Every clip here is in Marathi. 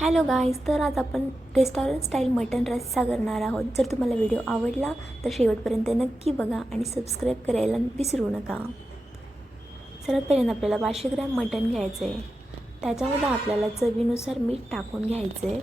हॅलो गाईज तर आज आपण रेस्टॉरंट स्टाईल मटन रस्सा करणार आहोत. जर तुम्हाला व्हिडिओ आवडला तर शेवटपर्यंत नक्की बघा आणि सबस्क्राईब करायला विसरू नका. सर्वात पहिल्यांदा आपल्याला पाचशे ग्रॅम मटण घ्यायचं आहे त्याच्यामध्ये आपल्याला चवीनुसार मीठ टाकून घ्यायचं आहे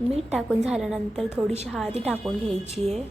मीठ टाकून झाल्यानंतर थोडीशी हळदी टाकून घ्यायची आहे.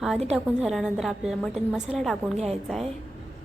हळदी टाकून झाल्यानंतर आपल्याला मटन मसाला टाकून घ्यायचा आहे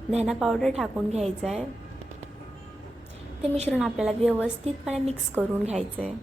धना पावडर टाकून घ्यायचा आहे ते मिश्रण आपल्याला व्यवस्थितपणे मिक्स करून घ्यायचं आहे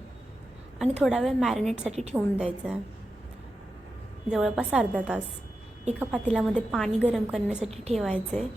आणि थोडा वेळ मॅरिनेटसाठी ठेवून द्यायचं आहे जवळपास अर्धा तास. एका पातेल्यामध्ये पाणी गरम करण्यासाठी ठेवायचं आहे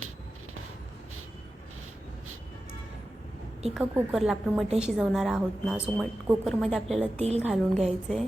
एका कुकरला आपण मटण शिजवणार आहोत ना सो मट कुकरमध्ये आपल्याला तेल घालून घ्यायचं आहे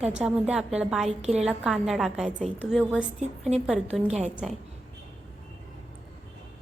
त्याच्यामध्ये आपल्याला बारीक केलेला कांदा टाकायचा आहे तो व्यवस्थितपणे परतून घ्यायचा आहे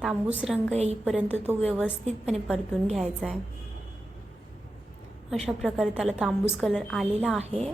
तांबूस रंग येईपर्यंत तो व्यवस्थितपणे परतून घ्यायचा आहे. अशा प्रकारे त्याला तांबूस कलर आलेला आहे.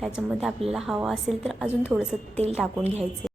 त्याच्यामध्ये आपल्याला हवा असेल तर अजून थोडंसं तेल टाकून घ्यायचं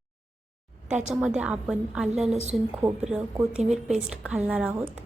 त्याच्यामध्ये आपण आलं लसूण खोबरं कोथिंबीर पेस्ट घालणार आहोत.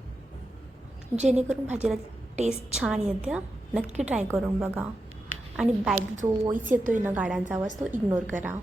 जेणेकरून भाजीला टेस्ट छान येते. नक्की ट्राय करून बघा. आणि बॅग जो वॉईस येतो आहे ना गाड्यांचा आवाज तो इग्नोर करा.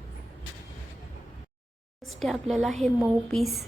फर्स्ट आपल्याला हे मऊ पीस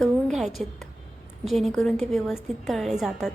तळून घ्यायचेत जेणेकरून ते व्यवस्थित तळले जातात.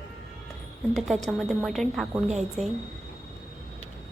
नंतर त्याच्यामध्ये मटण टाकून घ्यायचं. आहे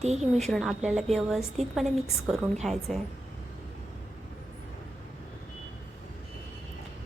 तेही मिश्रण आपल्याला व्यवस्थितपणे मिक्स करून घ्यायचं आहे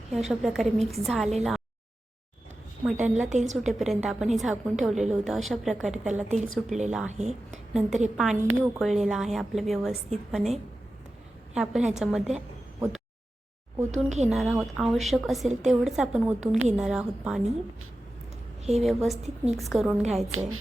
हे अशा प्रकारे मिक्स झालेलं मटनला तेल सुटेपर्यंत आपण हे झाकून ठेवलेलं होतं. अशा प्रकारे त्याला तेल सुटलेलं आहे. नंतर हे पाणीही उकळलेलं आहे आपलं व्यवस्थितपणे. हे आपण ह्याच्यामध्ये ओतून घेणार आहोत. आवश्यक असेल तेवढंच आपण ओतून घेणार आहोत पाणी. हे व्यवस्थित मिक्स करून घ्यायचं आहे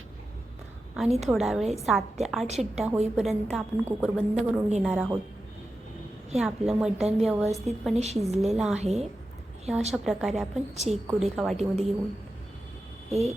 आणि थोडा वेळ सात ते आठ शिट्ट्या होईपर्यंत आपण कुकर बंद करून घेणार आहोत. हे आपलं मटण व्यवस्थितपणे शिजलेलं आहे. हे अशा प्रकारे आपण चेक करू एका वाटीमध्ये घेऊन. हे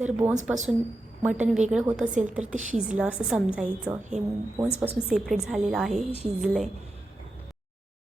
जर बोन्सपासून मटण वेगळं होत असेल तर ते शिजलं असं समजायचं. हे बोन्सपासून सेपरेट झालेलं आहे. हे शिजलं आहे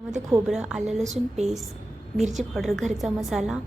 त्यामध्ये खोबरं आलं लसूण पेस्ट मिरची पावडर घरचा मसाला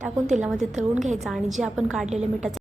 टाकून तेलामध्ये तळून घ्यायचा आणि जे आपण काढलेलं मिठाचं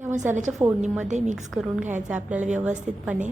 त्या मसाल्याच्या फोडणीमध्ये मिक्स करून घ्यायचं आपल्याला व्यवस्थितपणे.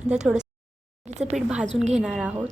नंतर थोडंसं पीठ भाजून घेणार आहोत.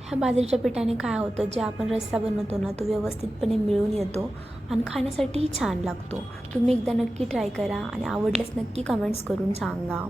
ह्या बाजरीच्या पिठाने काय होतं जे आपण रस्सा बनवतो ना तो व्यवस्थितपणे मिळून येतो आणि खाण्यासाठीही छान लागतो. तुम्ही एकदा नक्की ट्राय करा आणि आवडल्यास नक्की कमेंट्स करून सांगा.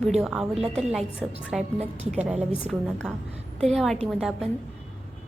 व्हिडिओ आवडला तर लाईक सबस्क्राईब नक्की करायला विसरू नका. तर ह्या वाटीमध्ये आपण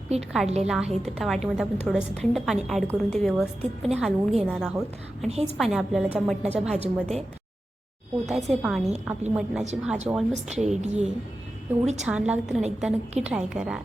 पीठ काढलेलं आहे. तर त्या वाटीमध्ये आपण थोडंसं थंड पाणी ॲड करून ते व्यवस्थितपणे हलवून घेणार आहोत. आणि हेच पाणी आपल्याला त्या मटणाच्या भाजीमध्ये ओतायचे पाणी. आपली मटणाची भाजी ऑलमोस्ट रेडी आहे. एवढी छान लागते ना एकदा नक्की ट्राय करा.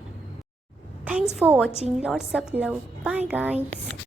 Thanks for watching lots of love bye guys